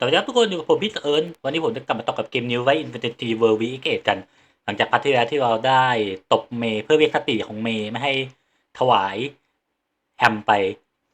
สวัสดีครับทุกคนอยู่กับผมพี่เอิญวันนี้ผมจะกลับมาต่อกับเกม New Life Infinity World v ีเกตกัน หลังจากพาร์ทที่แล้วที่เราได้ตบเมย์เพื่อเรียกคติของเมย์ไม่ให้ถวายแอมไป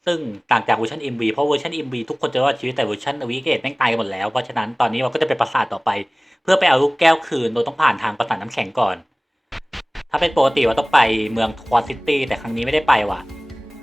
ซึ่งต่างจากเวอร์ชัน MV เพราะเวอร์ชัน MV ทุกคนจะรอดชีวิตแต่เวอร์ชันวีเกตแม่งตายหมดแล้วเพราะฉะนั้นตอนนี้เราก็จะไปปราสาทต่อไป เพื่อไปเอาลูกแก้วคืนโดยต้องผ่านทางปราสาทน้ำแข็งก่อน ถ้าเป็นปกติเราต้องไปเมืองควอซิตี้แต่ครั้งนี้ไม่ได้ไปว่ะ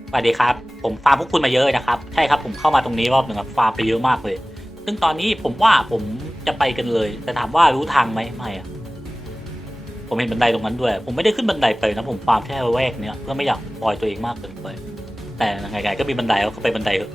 สวัสดีครับ ผมฟาร์มพวกคุณมาเยอะนะครับใช่ครับผมเข้ามาตรงนี้รอบหนึ่งครับฟาร์มไปเยอะมากเลย ซึ่งตอนนี้ผมว่าผมจะไปกันเลย แต่ถามว่ารู้ทางไหมไม่อะผมเห็นบันไดตรงนั้นด้วย ผมไม่ได้ขึ้นบันไดไปนะผมฟาร์มแค่แวกเนี้ยเพื่อไม่อยากปล่อยตัวเองมากเกินไป แต่ไงๆก็มีบันไดก็ไปบันไดเถอะ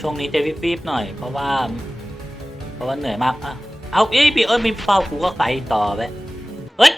ช่วงนี้จะวิบหน่อยเพราะว่า เพราะว่าเหนื่อยมากอะเอาเอ้ยพี่เอิร์มีเฝ้ากูก็ไปต่อไปเฮ้ย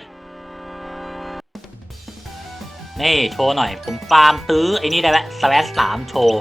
นี่โชว์หน่อย ผมฟาร์มซื้อไอ้นี่ได้แล้วสแลชสามโชว์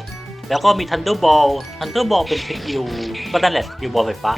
แล้วก็มี Thunderball Thunderball เป็นสกิลก็นั่นแหละสกิลบอลไฟฟ้า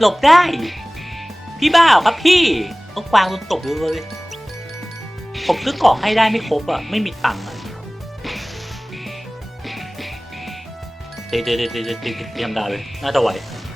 หลบได้ พี่บ้าเหรอครับพี่ต้องวางโดนตบเลย ผมซื้อเกาะให้ได้ไม่ครบอะ ไม่มีตังค์อะเตะเตะเตะเตะเตะเตรียมดาเลย น่าจะไหว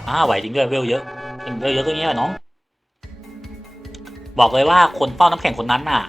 อ่าไหวจริงด้วยเวลเยอะเวลเยอะก็เงี้ยน้อง บอกเลยว่าคนเฝ้าน้ำแข็งคนนั้นน่ะ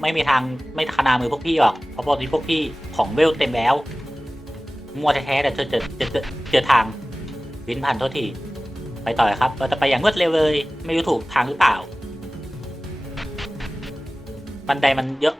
ไม่มีทางไม่ขนามือพวกพี่หรอกเพราะปกติพวกพี่ของเวลเต็มแล้ว มัวแท้ๆแต่เจอเจอเจอเจอเจอทางวินผ่านโทษทีไปต่อครับ เราจะไปอย่างรวดเร็วเลย ไม่รู้ถูกทางหรือเปล่า บันไดมันเยอะ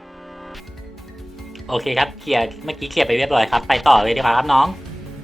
โอเคครับเคลียร์เมื่อกี้เคลียร์ไปเรียบร้อยครับ ไปต่อเลยดีกว่าครับน้อง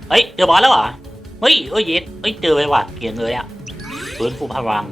เฮ้ยเจอบอสแล้วเหรอ เฮ้ยเอ้ยเย็ดเฮ้ยเจอเลยว่ะเกลียงเลยอะฟื้นฟูพลัง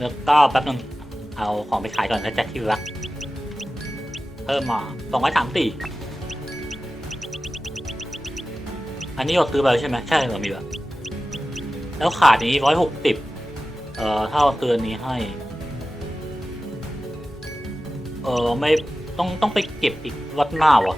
แล้วก็แป๊บนึงเอาของไปขายก่อนนะจ๊ะที่รัก เพิ่มมาสองร้อยสามสี่ อันนี้เราซื้อไปแล้วใช่ไหมใช่เรามีแบบแล้วขาดนี้ร้อยหกสิบเอ่อถ้าเราซื้อนนี้ให้ เออไม่ต้องต้องไปเก็บอีกวัดหน้าวะ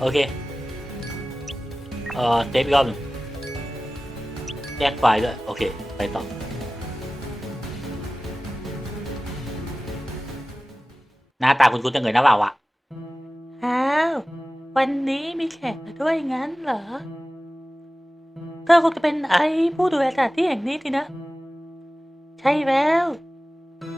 โอเค เอ่อเซฟอีกรอบหนึ่งแยกไฟล์ด้วย โอเค ไปต่อหน้าตาคุณคุณจะเงยหน้าเปล่าวะอ้าว วันนี้มีแขกมาด้วยงั้นเหรอ เธอคงจะเป็นไอผู้ดูแลสถานที่แห่งนี้ทีนะ ใช่แล้ว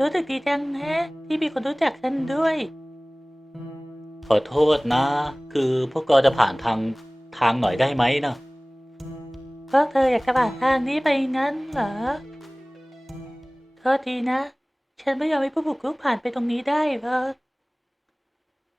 รู้สึกดีจังแฮะ ที่มีคนรู้จักฉันด้วย ขอโทษนะ คือพวกเราจะผ่านทางทางหน่อยได้ไหมนะพวกเธออยากจะผ่านทางนี้ไปงั้นเหรอโทษทีนะ ฉันไม่ยอมให้ผู้บุกรุกผ่านไปตรงนี้ได้หรอก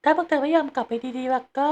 ถ้าพวกเธอไม่ยอมกลับไปดีๆแล้วก็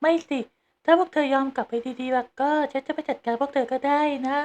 ไม่สิ ถ้าพวกเธอยอมกลับไปดีๆแล้วก็ฉันจะไปจัดการพวกเธอก็ได้นะ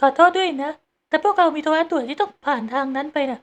ขอโทษด้วยนะ แต่พวกเรามีธุระด่วนที่ต้องผ่านทางนั้นไปนะ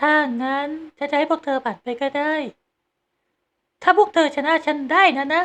ถ้างั้นฉันจะให้พวกเธอผ่านไปก็ได้ ถ้าพวกเธอชนะฉันได้นะนะ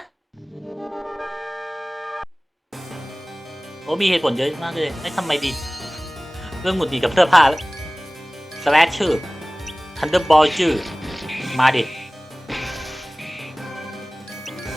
โอ้มีเหตุผลเยอะมากเลยไม่ทำไมดี เรื่องหงุดหงิดกับเสื้อผ้าแล้วสแลชชื่อ ทันเดอร์บอลชื่อมาดิ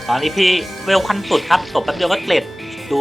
ตอนนี้พี่เวลคันสุดครับ ตบแป๊บเดียวก็เกล็ดดู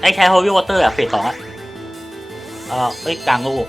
ไอ้ใช้โฮวี่วอเตอร์อะเฟสสองอะเออเอ้ยกลางลูก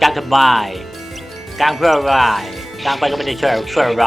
กลางทำไมกลางเพื่ออะไรกลางไปก็ไม่ได้ช่วยช่วยอะไร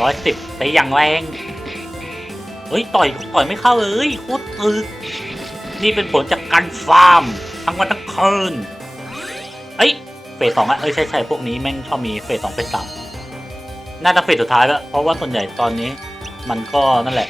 ร้อยสิบแต่ย่างแรงเฮ้ย ต่อยต่อยไม่เข้าเลยโคตรตึก นี่เป็นผลจากการฟาร์ม ทั้งวันทั้งคืน อ้ยเฟสสองอะเอ้ยใช่ใช่พวกนี้แม่งชอบมีเฟสสองเฟสสามน่าจะเฟสสุดท้ายแล้วเพราะว่าส่วนใหญ่ตอนนี้ มันก็นั่นแหละ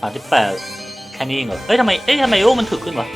สามสิบแปดแค่นี้เองเหรอเฮ้ยทำไมเอ้ยทำไมโอ้มันถึกขึ้นวะ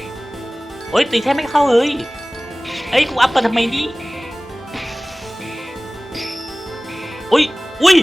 เฮ้ยตีแค่ไม่เข้าเลยเอ้ยกูอัพไปทำไมดิอุ้ยอุ้ย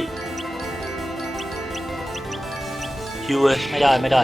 ฮิวเลยไม่ได้ไม่ได้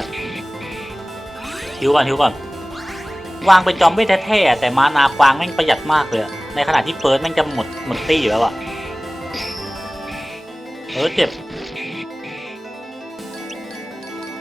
ฮิวก่อนฮิวก่อน วางไปจอมเวทแท้ๆแต่มานากวางแม่งประหยัดมากเลยในขณะที่เฟิร์สแม่งจะหมดหมดตี้อยู่แล้วอะเออเจ็บ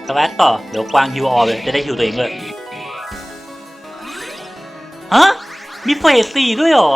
สวัสต่อ เดี๋ยวกวางฮิวออเลย จะได้ฮิวตัวเองเลยฮะ มีเฟสสี่ด้วยหรอ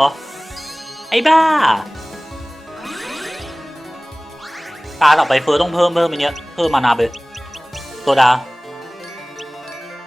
ไอ้บ้า ตาต่อไปเฟิร์สต้องเพิ่มเพิ่มอันเนี้ย เพิ่มมานาไปโซดา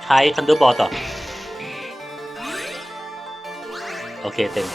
ใช้ทันเดอร์บอลต่อ โอเคเต็ม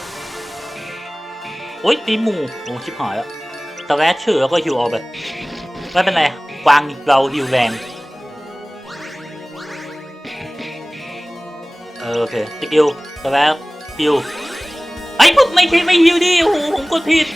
โอ๊ยตีหมูโอ้ชิบหายแล้วแต่แวะชื่อแล้วก็ฮิวเอาไปไม่เป็นไรกวางเราฮิวแรงเออโอเคสกิลแต่แวะฮิวไอ้ยปุ๊บไม่ใช่ไม่ฮิวดิโอ้โหผมกดผิด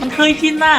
มันเคยชินหน้า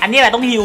อันนี้แหละต้องฮิว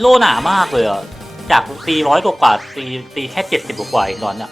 โลหนามากเลยอะ จากตีร้อยกว่าตีตีแค่เจ็ดสิบกว่าอีกตอนเนี้ย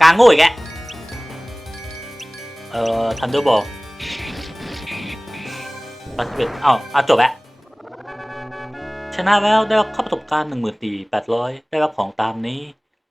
กลางโง่อีกแกเอ่อทันเดอร์บอลปัสเวตอ้าวอะจบแล้วชนะแล้วได้รับค่าประสบการณ์หนึ่งหมื่นตีแปดร้อยได้รับของตามนี้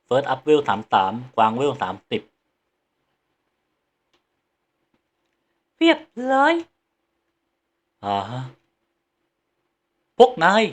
First Up เวลสามสามกวางเวลสามสิบเรียบร้อยอ่าฮะพวกนาย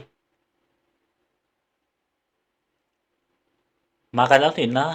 มากันแล้วสินะ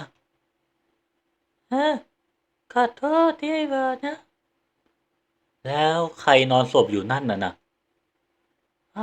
เออขอโทษที่ให้เบอร์นะ แล้วใครนอนศพอยู่นั่นน่ะนะอ๋อ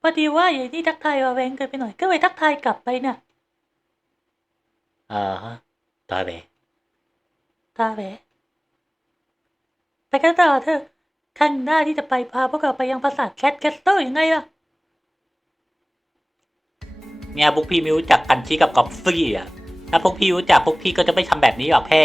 พอดีว่าอย่างนี้ทักทายว่าแวงเกินไปหน่อย ก็เลยทักทายกลับไปน่ะอ่าฮะตายไปตาแหวะไปกันต่อเถอะข้างหน้าที่จะไปพาพวกเราไปยังปราสาทแคทแคสเตอร์ยังไงล่ะ เนี่ยพวกพี่ไม่รู้จักกันชี้กับกอฟฟี่อะถ้าพวกพี่รู้จักพวกพี่ก็จะไม่ทำแบบนี้หรอกแพ่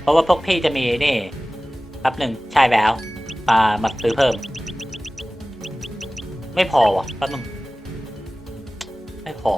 เพราะว่าพวกพี่จะมีนี่แป๊บหนึ่งใช่แล้วมามาซื้อเพิ่ม ไม่พอว่ะแป๊บหนึ่งไม่พอ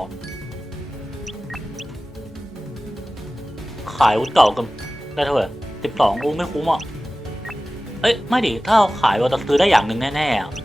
ขายอาวุธเก่ากันได้เท่าไหร่สิบสองอูไม่คุ้มอะเอ้ยไม่ดิถ้าเราขายเราจะซื้อได้อย่างหนึ่งแน่ๆ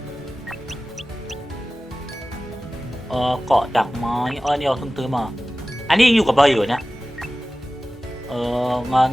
เออเกาะจากไม้เออเนี่ยเราเพิ่งซื้อมา อันนี้ยังอยู่กับเราอยู่เนี่ยเอองั้น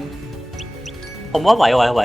ผมว่าไหวไหวไหว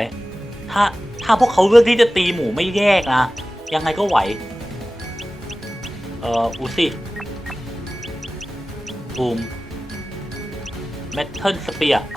ถ้าถ้าพวกเขาเลือกที่จะตีหมูไม่แยกนะยังไงก็ไหว เอออูซี่บูมเมทัลสเปียร์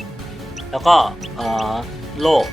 แล้วก็เออโลก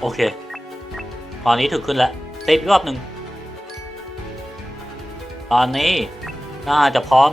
โอเค ตอนนี้ถึงขึ้นแล้วเซฟอีกรอบหนึ่ง ตอนนี้ น่าจะพร้อม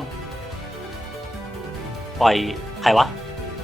ปล่อยใครวะ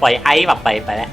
ปล่อยไอซ์แบบไปไปแล้ว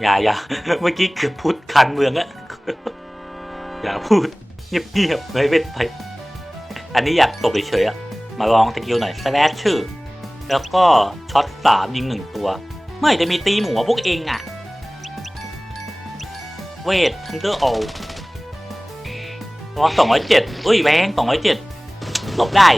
อย่าอย่าเมื่อกี้เกือบพูดคันเมืองอะอย่าพูดเงียบๆไม่เป็นไป อันนี้อยากตบเฉยๆอะมาลองสกิลหน่อยสแลชชื่อ แล้วก็ช็อตสามยิงหนึ่งตัวเมื่อไหร่จะมีตีหมูพวกเองอะเวททันเดอร์ออล ว่าสองร้อยเจ็ดอุ้ยแบงสองร้อยเจ็ดหลบได้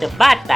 จะบ้าใจ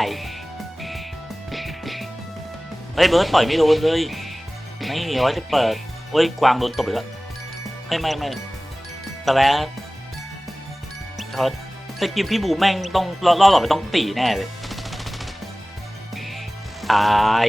เฮ้ยเบิร์ดต่อยไม่โดนเลยไม่ร้อยจะเปิดโอ้ยกวางโดนตบอีกแล้วไม่ไม่ไม่สแลชช็อตสกิลพี่บูแม่งต้องรอดรอดไปต้องตีแน่เลยตาย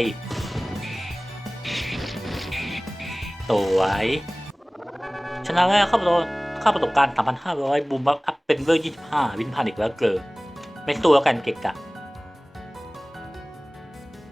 สวยชนะแล้วเข้าประตู ค่าประสบการณ์ 3,500 บูมบัฟอัพเป็นเวอร์25 วินพันอีกแล้วเกินไม่สู้แล้วกันเก็กกะ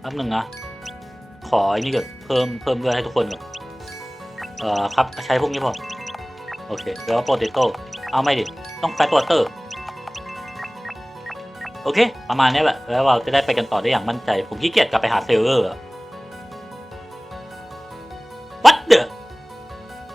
แป๊บหนึ่งนะ ขอไอ้นี่ก่อนเพิ่มเพิ่มเลือดให้ทุกคนก่อนเอ่อครับ ใช้พวกนี้พอ โอเคแล้วโปรเตโต้เอาไม่ดิ ต้องแฟตตัวเตอร์ โอเค ประมาณนี้แหละ แล้วเราจะได้ไปกันต่อได้อย่างมั่นใจ ผมขี้เกียจกลับไปหาเซลเวอร์อะ What the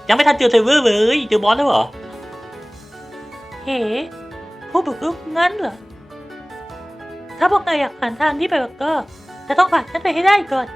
ยังไม่ทันเจอเซลเวอร์เลย เจอบอสแล้วเหรอ เฮ้ผู้บุกรุกงั้นเหรอ ถ้าพวกนายอยากผ่านทางนี้ไปก็จะต้องผ่านฉันไปให้ได้ก่อน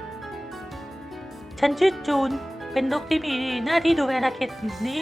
ฉันชื่อจูน เป็นนกที่มีหน้าที่ดูแลอาเขตนี้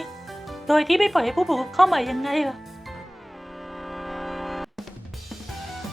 โดยที่ไม่ปล่อยให้ผู้บุกรุกเข้ามายังไงล่ะ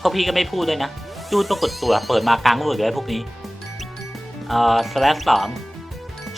พวกพี่ก็ไม่พูดเลยนะ จูดปรากฏตัวเปิดมากลางเวิร์กเลยพวกนี้ เอ่อสแลชสาม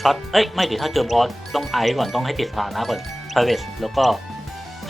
ช็อต เอ้ย ไม่ดิถ้าเจอบอสต้องไอซ์ก่อนต้องให้ติดสถานะก่อน p r i v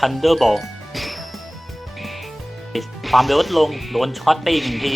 a t แล้วก็ Thunderball ติดความเร็วลดลง โดนช็อตตีหนึ่งที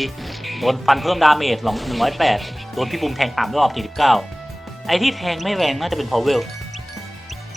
โดนฟันเพิ่มดาเมจหลงหนึ่งร้อยแปดโดนพี่บุมแทงสามรอบสี่สิบเก้าไอที่แทงไม่แรงน่าจะเป็นพาวเวล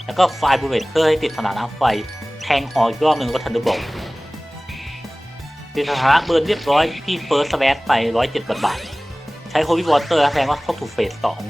แล้วก็ไฟบูเวตเพื่อให้ติดสถานะไฟ แทงหออีกรอบหนึ่งก็ทันเดอร์บอลติดสถานะเบิร์นเรียบร้อย พี่เฟิร์สสแวตไปร้อยเจ็ดบาทบาท ใช้โฮวิวอเตอร์แสดงว่าเข้าถูกเฟสสอง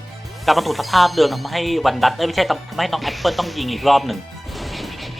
กลับมาถูกสภาพเดิมทำให้วันดัตไม่ใช่ทำให้น้องแอปเปิลต้องยิงอีกรอบหนึ่ง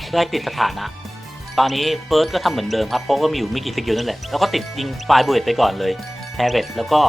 เพื่อให้ติดสถานะ ตอนนี้เฟิร์สก็ทำเหมือนเดิมครับ เพราะว่ามีอยู่ไม่กี่สกิลนั่นแหละ แล้วก็ติดยิงไฟบูเวตไปก่อนเลยแพรเวสแล้วก็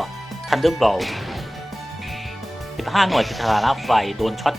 ทันเดอร์บอล15 หน่วยจิตราลาไฟโดนช็อต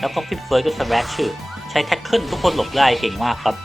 แล้วก็ฟิปเฟิร์สก็สแวชชื่อ ใช้แท็กเกิลทุกคนหลบได้เก่งมากครับ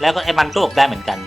แล้วก็ไอ้มันก็หลบได้เหมือนกัน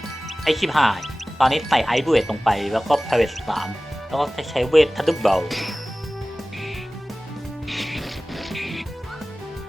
ไอ้ชิบหาย ตอนนี้ใส่ไอซ์เวทลงไปแล้วก็พาเวสสามแล้วก็ใช้เวททันเดอร์บอล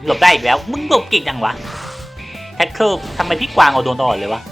หลบได้อีกแล้ว มึงหลบเก่งจังวะแท็กเกิลทำไมพี่กวางเอาโดนตลอดเลยวะ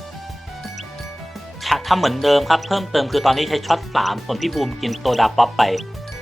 ทำเหมือนเดิมครับ เพิ่มเติมคือตอนนี้ใช้ช็อตสามส่วนพี่บูมกินโซดาป๊อปไป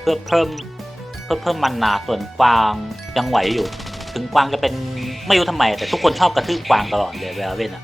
เพื่อเพิ่มเพื่อเพิ่มมันนาส่วนกวางยังไหวอยู่ ถึงกวางจะเป็นไม่รู้ทำไม แต่ทุกคนชอบกระทืบกวางตลอดเลยเวลาเว้นอะ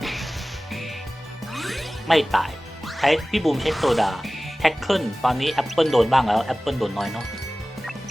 ไม่ตายใช้พี่บูมใช้โซดาแท็กเกิลตอนนี้แอปเปิลโดนบ้างแล้วแอปเปิลโดนน้อยเนาะ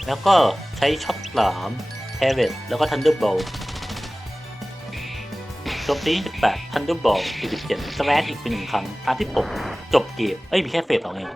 แล้วก็ใช้ช็อตสาม เทเวสแล้วก็ทันเดอร์บอลโจมตี 18ทันเดอร์บอล47สแวตอีกเป็นหนึ่งครั้งตามที่ผมจบเกมเอ้ย มีแค่เฟสสองเอง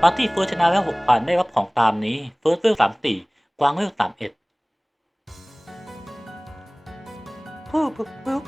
ปาร์ตี้เฟิร์สชนะแล้ว6,000 ได้รับของตามนี้ เฟิร์สเวล34 กวางเวล31ผู้บุกรุก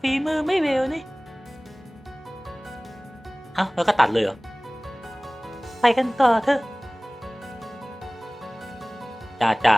ฝีมือไม่เวลนี่อ้าวแล้วก็ตัดเลยเหรอ ไปกันต่อเถอะจ่าจ่า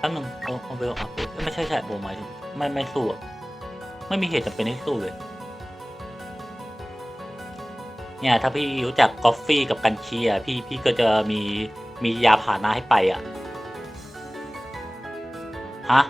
แป๊บนึงเอาเอาเวลอัพไม่ใช่ใช่โบมายถึงไม่ไม่สู้อะไม่มีเหตุจำเป็นให้สู้เลย เนี่ย ถ้าพี่รู้จักกอฟฟี่กับกันเชียพี่พี่ก็จะมีมียาผ่าหน้าให้ไปอะ ฮะ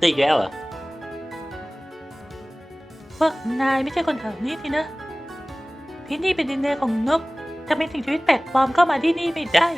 ติอีกแล้วเหรอพวกนายไม่ใช่คนแถวนี้สินะ ที่นี่เป็นดินแดนของนกจะเป็นสิ่งชีวิตแปลกปลอมเข้ามาที่นี่ไม่ได้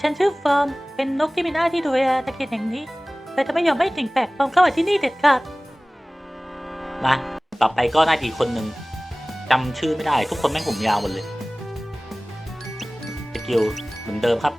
ฉันชื่อฟอร์ม เป็นนกที่มีหน้าที่ดูแลตะเกียนแห่งนี้แต่จะไม่ยอมให้สิ่งแปลกปลอมเข้ามาที่นี่เด็ดขาดมา ต่อไปก็น่าจะอีกคนหนึ่งจำชื่อไม่ได้ ทุกคนแม่งผมยาวหมดเลยสกิลเหมือนเดิมครับ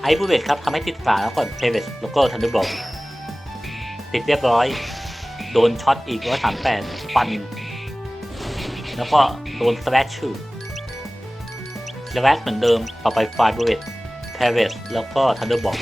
ไอซ์บูเวตครับทำให้ติดฝาแล้วก่อนเพเวสแล้วก็ทันดอร์บอลติดเรียบร้อย โดนช็อตอีกร้อยสามแปดฟัน แล้วก็โดนสแลชชื่อสแลชเหมือนเดิมต่อไปไฟบูเวต เพเวสแล้วก็ทันเดอร์บอล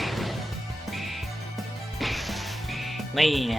นี่ไง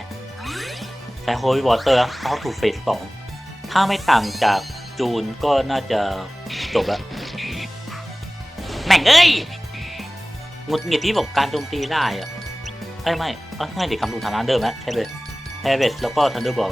ใช้โฮลวอเตอร์เข้าถูกเฟสสองถ้าไม่ต่างจากจูนก็น่าจะจบแล้ว แม่งเอ้ยงุดหงิดที่บอกการโจมตีได้อะไม่ไม่ไม่เด็กคำดูฐานะเดิมนะใช่เลยแฮเวสแล้วก็ทันเดอร์บอล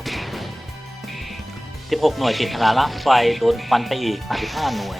16 หน่วยติดธนาละไฟโดนฟันไปอีก 35 หน่วย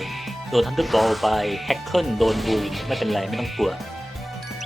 ดนทันเดอร์บอลไปแท็กเกิลโดนบูมไม่เป็นไรไม่ต้องกลัว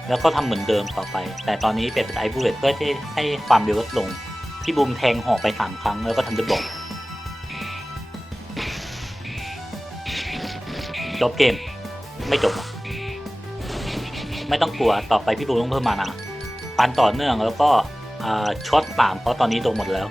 แล้วก็ทำเหมือนเดิมต่อไป แต่ตอนนี้เปลี่ยนเป็นไอบูเวตเพื่อที่ให้ความเร็วลดลง พี่บูมแทงหอกไปสามครั้งแล้วก็ทันเดอร์บอกจบเกมไม่จบอะไม่ต้องกลัวต่อไปพี่บูมต้องเพิ่มมานะปันต่อเนื่องแล้วก็ช็อตสามเพราะตอนนี้โดนหมดแล้ว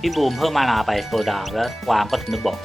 พี่บูมเพิ่มมานาไปโซดาแล้ววางก็ทันเดอร์บอก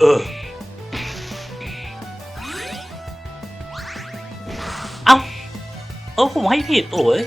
เออ เอ้า เออผมให้ผิดโอ้ย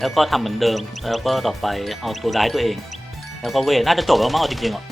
แล้วก็ทำเหมือนเดิม แล้วก็ต่อไปเอาตัวร้ายตัวเอง แล้วก็เวทน่าจะจบแล้วมั้งเอาจริงๆอะ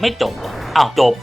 ไม่จบเหรออ้าวจบ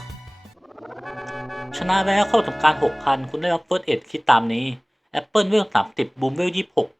ชนะแล้วเข้าทำการ 6,000 คุณได้รับเฟิร์สเอ็ดคิดตามนี้ Apple เวล30บูมเวล26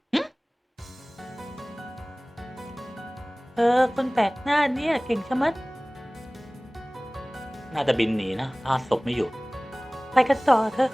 เออ คนแปลกหน้าเนี่ย เก่งชะมัด น่าจะบินหนีนะถ้าศพไม่อยู่ ไปกันต่อเถอะ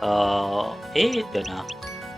เออเอ๊ะเดี๋ยวนะ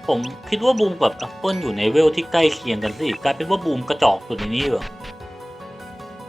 ผมคิดว่าบูมกับ Apple อยู่ในเวลที่ใกล้เคียงกันสิกลายเป็นว่าบูมกระจอกสุดในนี้เหรอ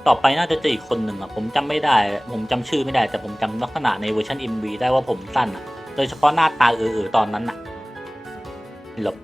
ต่อไปน่าจะเจออีกคนหนึ่งอะ ผมจำไม่ได้ ผมจำชื่อไม่ได้ แต่ผมจำลักษณะในเวอร์ชัน MV ได้ว่าผมสั้นอะ โดยเฉพาะหน้าตาเออๆตอนนั้นอะหลบ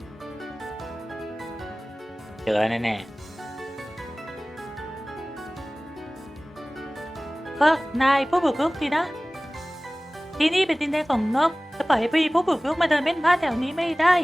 เจอแน่ก็นายผู้บุกรุกสินะ ที่นี่เป็นดินแดนของนกจะปล่อยให้ผู้ผู้บุกรุกมาเดินเล่นพลาดแถวนี้ไม่ได้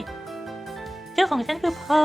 เจ้าของฉันคือพอ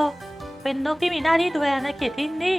เป็นนกที่มีหน้าที่ดูแลอาณาเขตที่นี่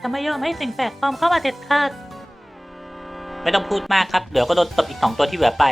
จะไม่ยอมให้สิ่งแปลกปลอมเข้ามาเด็ดขาดๆไม่ต้องพูดมากครับ เดี๋ยวก็โดนตบอีกสองตัวที่เหลือไป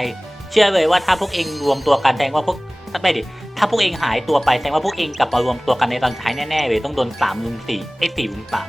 เชื่อเลยว่าถ้าพวกเองรวมตัวกันแสดงว่าพวกถ้าไม่ดิ ถ้าพวกเองหายตัวไปแสดงว่าพวกเองกลับมารวมตัวกันในตอนท้ายแน่ๆเลยต้องโดนสามลุมสี่ไอ้สี่ลุมสาม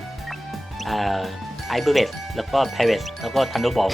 เอ่อไอเบเวสแล้วก็ไพเวสแล้วก็ทันเดบอล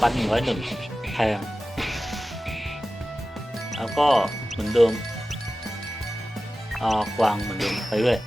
ฟันหนึ่งร้อยหนึ่งแทงแล้วก็เหมือนเดิมอ่ากวางเหมือนเดิมไปเรื่อย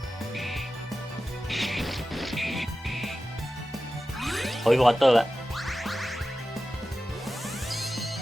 โอ้ยวอเตอร์ละ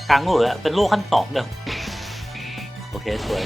กลางงูแล้วเป็นโลกขั้นสองเดียวโอเค สวย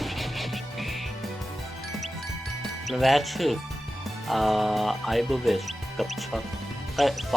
แล้วชื่ออ่าไอบูเวสกับช็อตเอ้ยไฟ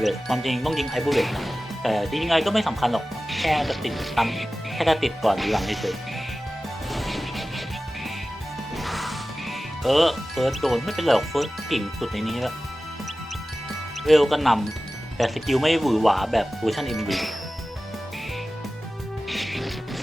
เวสความจริงต้องยิงไอบูเวสนะแต่จริงๆไงก็ไม่สำคัญหรอก แค่จะติดตามแค่จะติดก่อนหรือหลังเฉยเออเฟิร์สโดนไม่เป็นไรหรอกเฟิร์สเก่งสุดในนี้แล้วเวลก็นำแต่สกิลไม่หวือหวาแบบเวอร์ชันเอ็มวี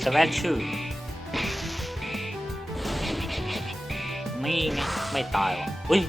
สแวชชื่อนี่ไงไม่ตายว่ะอุ้ย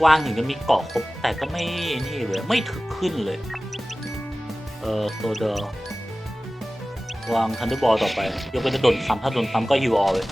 กว้างถึงจะมีเกาะครบ แต่ก็ไม่นี่เลย ไม่ถึกขึ้นเลย เออตัวเดอวางทันเดอร์บอลต่อไปยกเป็นจะโดนซ้ำถ้าโดนซ้ำก็ฮิวออเลย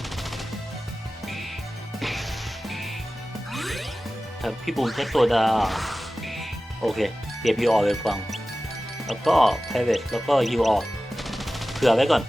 แต่พี่บูมใช้ตัวดา โอเคเปลี่ยนฮิวออเลยฟัง แล้วก็ไพเวทแล้วก็ฮิวออเผื่อไว้ก่อน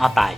อ้าวตาย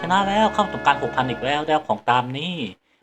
ชนะแล้วเข้าต้องการหกพันอีกแล้วได้ของตามนี้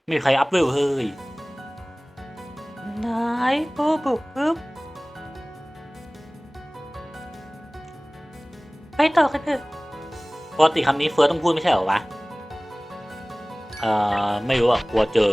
ไม่มีใครอัพเวลเฮ้ยนายผู้บุกรุกไปต่อกันเถอะปกติคำนี้เฟิร์สต้องพูดไม่ใช่เหรอวะ เอ่อ ไม่รู้อะกลัวเจอ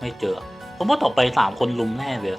ไม่เจอ ผมว่าต่อไปสามคนลุมแน่เลย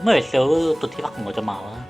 เมื่อไหร่เซลล์สุดที่รักของเราจะมาวะ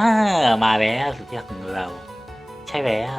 อ่ามาแล้วสุดที่รักของเรา ใช่แล้ว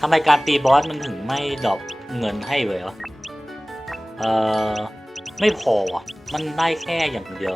ทำไมการตีบอสมันถึงไม่ดรอปเงินให้เลยวะเอ่อไม่พอวะมันได้แค่อย่างเดียว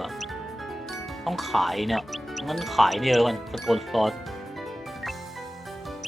ต้องขายเนี่ย มันขายเนี่ยกันสโตนซอส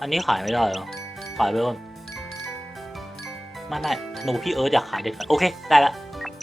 อันนี้ขายไม่ได้หรอ ขายไปก่อนไม่ไม่ธนูพี่เอิร์ธอยากขายเด็ดขาดโอเค ได้ละ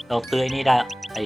เราซื้อไอ้นี่ได้ละไอ้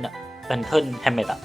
เนี่ยเป็นเทิร์นแฮมเมดอะ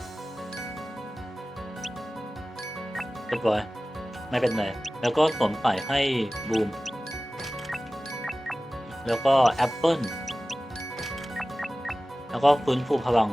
เรียบร้อย ไม่เป็นไร แล้วก็สวมใส่ให้บูม แล้วก็แอปเปิลแล้วก็ฟื้นฟูพลัง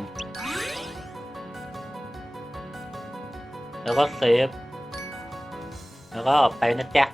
แล้วก็เซฟ แล้วก็ไปนะจ๊ะ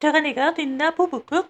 เจอกันอีกแล้วตินนะผู้บุกรุก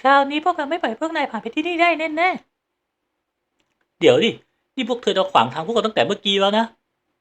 คราวนี้พวกเราไม่ปล่อยพวกนายผ่านไปที่นี่ได้แน่แน่เดี๋ยวดิ นี่พวกเธอจะขวางทางพวกเราตั้งแต่เมื่อกี้แล้วนะ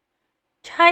ๆใช่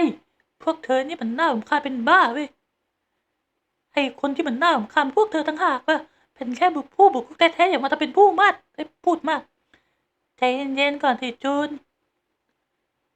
พวกเธอนี่มันน่ารำคาญเป็นบ้าเว้ย ไอ้คนที่มันน่ารำคาญพวกเธอทั้งหากว่าเป็นแค่บุกผู้บุกรุกแท้ๆอย่ามาทำเป็นผู้มากไอ้ยพูดมาก ใจเย็นๆก่อนสิจูน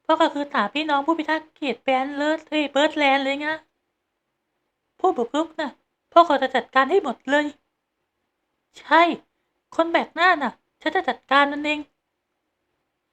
พวกก็คือถามพี่น้องผู้พิทักษ์เขตแบนเลิศเฮ้ยเบิร์ดแลนด์เลยไงผู้บุกรุกนะพวกเราจะจัดการให้หมดเลย ใช่ คนแบกหน้าน่ะ ฉันจะจัดการมันเอง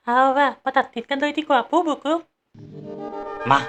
เอาว่ะมาตัดติดกันเลยดีกว่าผู้บุกรุกมา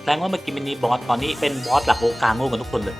แสดงว่าเมื่อกี้มินิบอสตอนนี้เป็นบอสหลักโลกาโง่กันทุกคนเลย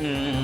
อืม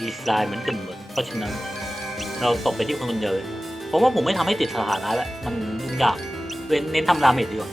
ดีไซน์เหมือนกันหมดเพราะฉะนั้น เราตกไปที่คนคนเดียวเลยเพราะว่าผมไม่ทำให้ติดสถานะแล้ว มันยุ่งยากเว้นเน้นทำดาเมจดีกว่า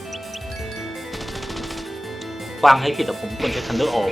วางให้ผิดแต่ผมควรใช้ทันเดอร์ออล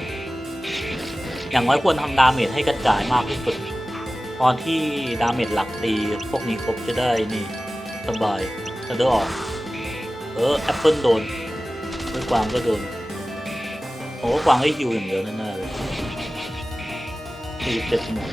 อย่างน้อยควรทำดาเมจให้กระจายมากที่สุด ตอนที่ดาเมจหลักตีพวกนี้ครบจะได้นี่สบายทันเดอร์ออลเออแอปเปิลโดนด้วยกวางก็โดนโอ้กวางให้ฮิวอย่างเดียวแน่ๆเลยสี่สิบเจ็ดชั่วโมง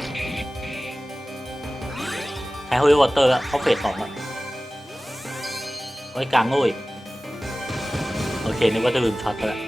ใช้ฮอลวอเตอร์แล้วเขาเฟสสองแล้วไว้กลางโง่อีกโอเคนึกว่าจะลืมช็อตไปแล้ว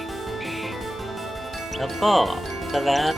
แล้วก็สแลช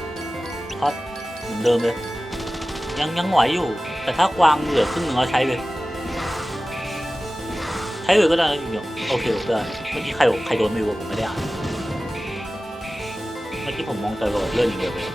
ช็อตเหมือนเดิมเลย ยังยังไหวอยู่ แต่ถ้ากวางเหลือครึ่งหนึ่งเราใช้เลย ใช้เลยก็ได้นะอยู่ๆโอเคได้เมื่อกี้ใครใครโดนไม่รู้ผมไม่ได้อ่านเมื่อกี้ผมมองต่โหลดเลื่อนอย่างเดียวเลย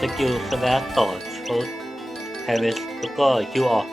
สกิลสแลชต่อโชดแฮร์ริสแล้วก็คิวออก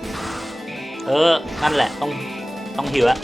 เออ นั่นแหละต้องต้องฮิวละ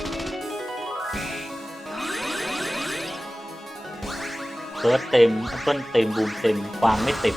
เฟิร์สเต็มแอปเปิลเต็มบูมเต็มกวางไม่เต็ม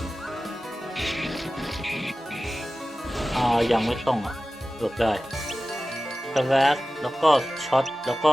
อ่ายังไม่ต้องอะหลบได้สแวสแล้วก็ช็อตแล้วก็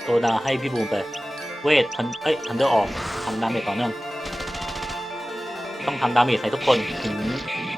โซดาให้พี่บูมไป เวททันเอ้ยทันเดอร์ออกทำดาเมจต่อเนื่องต้องทำดาเมจใส่ทุกคนถึง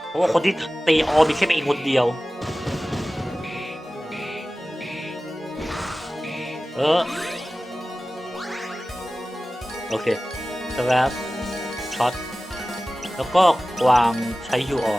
เพราะว่าคนที่ตีออมีแค่เองคนเดียว เออ โอเค สแวสช็อต แล้วก็กวางใช้ยูออ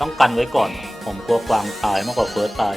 ต้องกันไว้ก่อน ผมกลัวกวางตายมากกว่าเฟิร์สตาย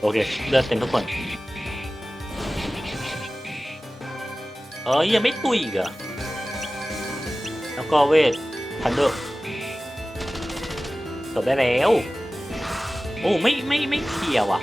โอเค เลือดเต็มทุกคน เออยังไม่ตุยอีกเหรอแล้วก็เวททันเดอร์ บได้แล้ว โอ้ไม่ไม่ไม่เคลียร์ว่ะ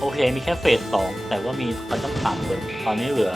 โอเคมีแค่เฟสสองแต่ว่ามีมันต้องสามคนตอนนี้เหลือ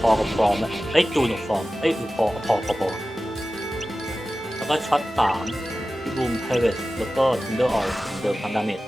พอกับฟอร์มอะเอ้ยจูนกับฟอร์มเอ้ยอือพอพอพอพอแล้วก็ช็อตสามบูมไพเวทแล้วก็ทินเดอร์ออลเดิมทำดาเมจ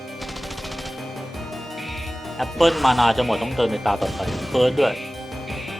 แอปเปิลมานาจะหมดต้องเติมในตาต่อไปเฟิร์สด้วย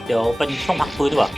เดี๋ยวเป็นช่วงพักฟื้นดีกว่า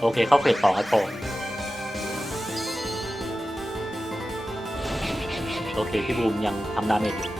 โอเคเข้าเฟสสองครับพอโอเคพี่บูมยังทำดาเมจอยู่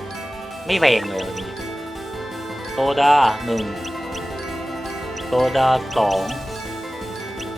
ไม่แรงเลยนี่โซดาหนึ่งโซดาสอง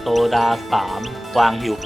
โซดาสามวางอยู่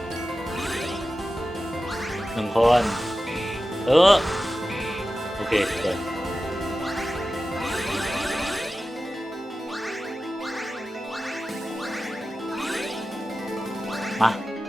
หนึ่งคน เออ โอเคเกิด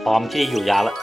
พร้อมที่จะอยู่ยาวแล้ว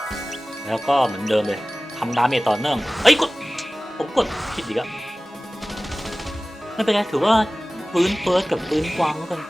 แล้วก็เหมือนเดิมเลยทำดาเมจต่อเนื่องเอ้ยกดผมกดผิดอีกอะไม่เป็นไรถือว่าปืนเฟิร์สกับปืนกวางแล้วกัน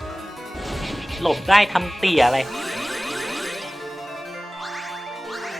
หลบได้ทำเตี่ยอะไร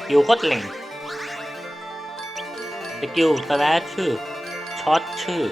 กิวโคตรเหล่งสกิลสแลชชื่อช็อตชื่อ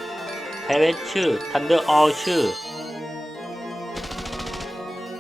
ไพเรตชื่อทันเดอร์ออลชื่อ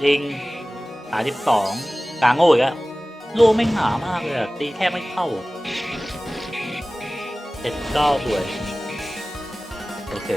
ยิงหาที่สองกลางโง่อีกแล้ว ลไม่หามากเลยตีแค่ไม่เข้าเจ็ดเก้าสวย โอเค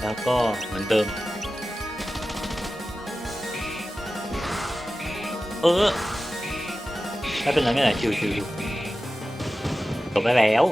แล้วก็เหมือนเดิม เออ ไม่เป็นไรไม่เป็นไรชิวชิวชิวจบไปแล้ว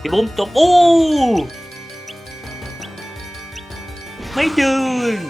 พี่บุ้มจบ โอ้ ไม่ดืน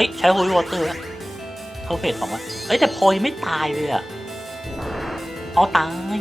อ้ยใช้โฮลวอเตอร์แล้วเขาเฟสสองอะเอ้ยแต่พลอยไม่ตายเลยอะเอาตาย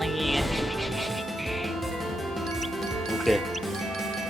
นี่ไงโอเค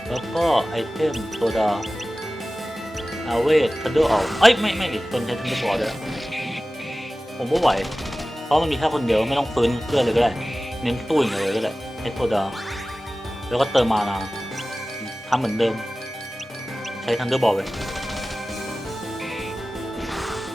แล้วก็ไอเทมโซดาอาเวททันเดอร์ออกเอ้ยไม่ไม่ดิตนใช้ทันเดอร์บอลด้วยผมไม่ไหว เพราะมันมีแค่คนเดียวไม่ต้องฟื้นเพื่อนเลยก็ได้ เน้นตู้อย่างเดียวก็ได้ไอโซดาแล้วก็เติมมานาทำเหมือนเดิม ใช้ทันเดอร์บอลไป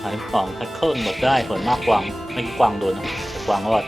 หายสองแท็กเกิลหมดได้ส่วนมากกวางไม่กี่กวางโดนนะแต่กวางรอด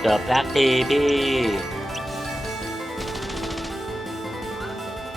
เจอแบล็กทีพี่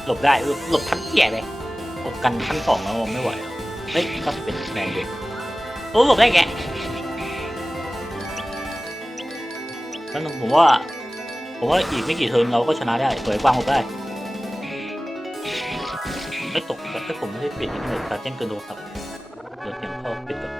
หลบได้หลบทั้งเกียร์เลยหลบกันขั้นสองแล้วไม่ไหวเฮ้ยก็เป็นแรงเด็กโอ้หลบได้แกแล้วนึงผมว่า ผมว่าอีกไม่กี่เทิร์นเราก็ชนะได้สวยกว้างหมดได้ไม่ตกแต่ถ้าผมไม่ได้ปิดนี่เลยการแจ้งเตือนโทรศัพท์เดี๋ยวเสียงเข้าปิดก่อน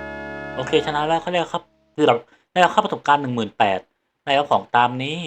โอเคชนะแล้วเขาเรียกครับ คือเราได้รับค่าประสบการณ์หนึ่งหมื่นแปดได้รับของตามนี้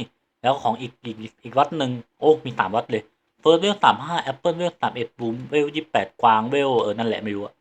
แล้วของอีกอีกอีกอีกวัดหนึ่งโอ้มีสามวัดเลยเฟิร์สเวลสามห้าแอปเปิลเวลสามเอ็ดบูมเวลยี่แปดกวางเวลเออนั่นแหละไม่รู้อะ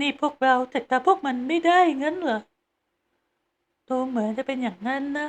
นี่พวกเราจัดการพวกมันไม่ได้งั้นเหรอ ดูเหมือนจะเป็นอย่างนั้นนะ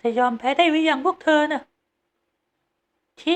จะยอมแพ้ได้หรือยังพวกเธอน่ะชิ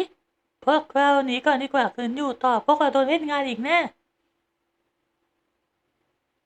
พวกเราหนีก่อนดีกว่าคืนอยู่ต่อพวกเราโดนเล่นงานอีกแน่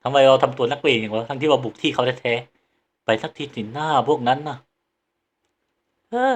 ทำไมเราทำตัวนักเลงอย่างวะทั้งที่เราบุกที่เขาแท้ๆไปสักทีสิหน้าพวกนั้นนะเออ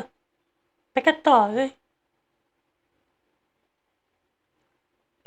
ไปกันต่อเลย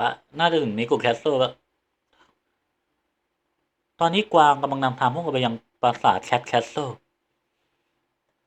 ปะน่าจะถึงในกูแคสเซิลแล้ว ตอนนี้กวางกำลังนำทางพวกเราไปยังปราสาทแคทแคสเซิล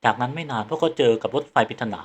จากนั้นไม่นานพวกเขาเจอกับรถไฟปริศนา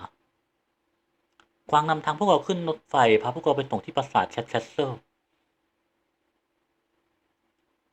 กวางนำทางพวกเราขึ้นรถไฟพาพวกเราไปส่งที่ปราสาทแคทแคสเซิล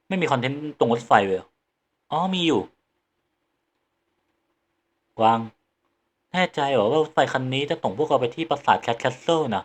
ไม่มีคอนเทนต์ตรงรถไฟเลยออ๋อมีอยู่ กวาง แน่ใจเหรอว่ารถไฟคันนี้จะส่งพวกเราไปที่ปราสาทแคทแคสเซิลนะ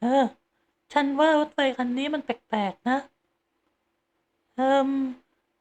เออฉันว่ารถไฟคันนี้มันแปลกๆนะ เอิม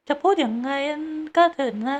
จะพูดอย่างไงก็เถิดนะ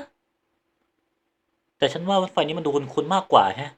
แต่ฉันว่ารถไฟนี้มันดูคุ้นๆมากกว่าแฮะ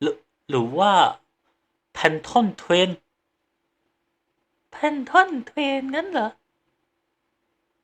หรือหรือว่าแพนทอนเทรนแพนทอนเทรนงั้นเหรอ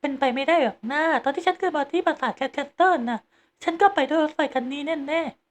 เป็นไปไม่ได้หรอกนะตอนที่ฉันขึ้นมาที่ปราสาทแคทแคสเติลน่ะ ฉันก็ไปด้วยรถไฟคันนี้แน่ๆ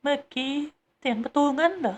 เมื่อกี้เสียงประตูงั้นเหรอ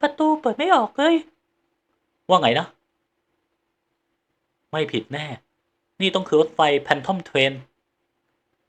ประตูเปิดไม่ออกเลย ว่าไงนะ ไม่ผิดแน่ นี่ต้องคือรถไฟแพนทอมเทรน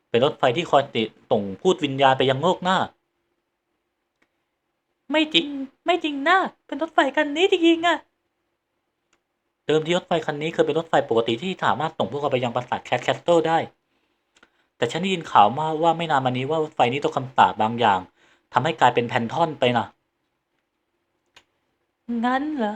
เป็นรถไฟที่คอยติดส่งพูดวิญญาณไปยังโลกหน้า ไม่จริง ไม่จริงนะ เป็นรถไฟคันนี้จริงๆอะเดิมทีรถไฟคันนี้เคยเป็นรถไฟปกติที่สามารถส่งพวกเราไปยังปราสาทแคทแคสเตลได้ แต่ฉันได้ยินข่าวมาว่าไม่นานมานี้ว่ารถไฟนี้ต้องคำสาปบางอย่างทำให้กลายเป็นแพนทอนไปนะ งั้นเหรอ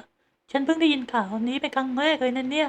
ฉันเพิ่งได้ยินข่าวนี้เป็นครั้งแรกเลยนะเนี่ย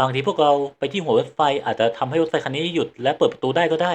บางทีพวกเราไปที่หัวรถไฟอาจจะทำให้รถไฟคันนี้หยุดและเปิดประตูได้ก็ได้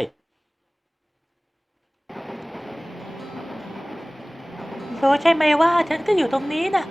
รู้ใช่ไหมว่าฉันก็อยู่ตรงนี้นะ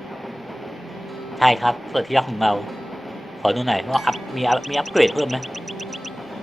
ใช่ครับเปิดที่รักของเรา ขอดูหน่อยว่าอัพมีอัพมีอัปเกรดเพิ่มไหม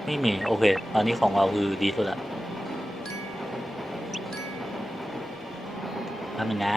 ไม่มี โอเค ตอนนี้ของเราคือดีสุดละแป๊บนึงนะ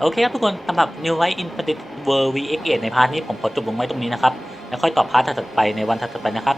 โอเคครับทุกคนสำหรับ New Light Infinite World VX8 ในพาร์ทนี้ผมขอจบลงไว้ตรงนี้นะครับ แล้วค่อยต่อพาร์ทถัดไปในวันถัดไปนะครับ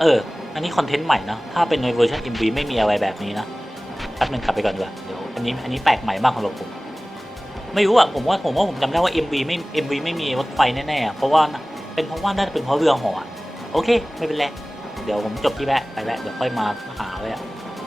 เออ อันนี้คอนเทนต์ใหม่นะ ถ้าเป็นในเวอร์ชัน MV ไม่มีอะไรแบบนี้นะแป๊บนึงกลับไปก่อนดีกว่าเดี๋ยวอันนี้อันนี้แปลกใหม่มากสำหรับผม ไม่รู้อะผมว่าผมว่าผมจำได้ว่า MV ไม่ MV ไม่มีรถไฟแน่ๆอะเพราะว่าเป็นเพราะว่าน่าจะเป็นเพราะเรือหออโอเค ไม่เป็นไร เดี๋ยวผมจบที่แวะไปแวะเดี๋ยวค่อยมาหาเลยอะ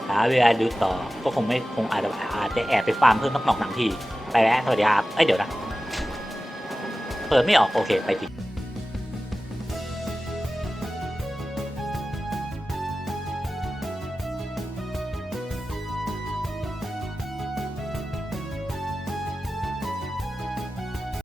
หาเวลาดูต่อ ก็คงไม่คงอาจจะอาจจะแอบไปฟาร์มเพิ่มสักหนอกหนังที ไปแล้วสวัสดีครับ เอ้ยเดี๋ยวนะ เปิดไม่ออกโอเคไปจริด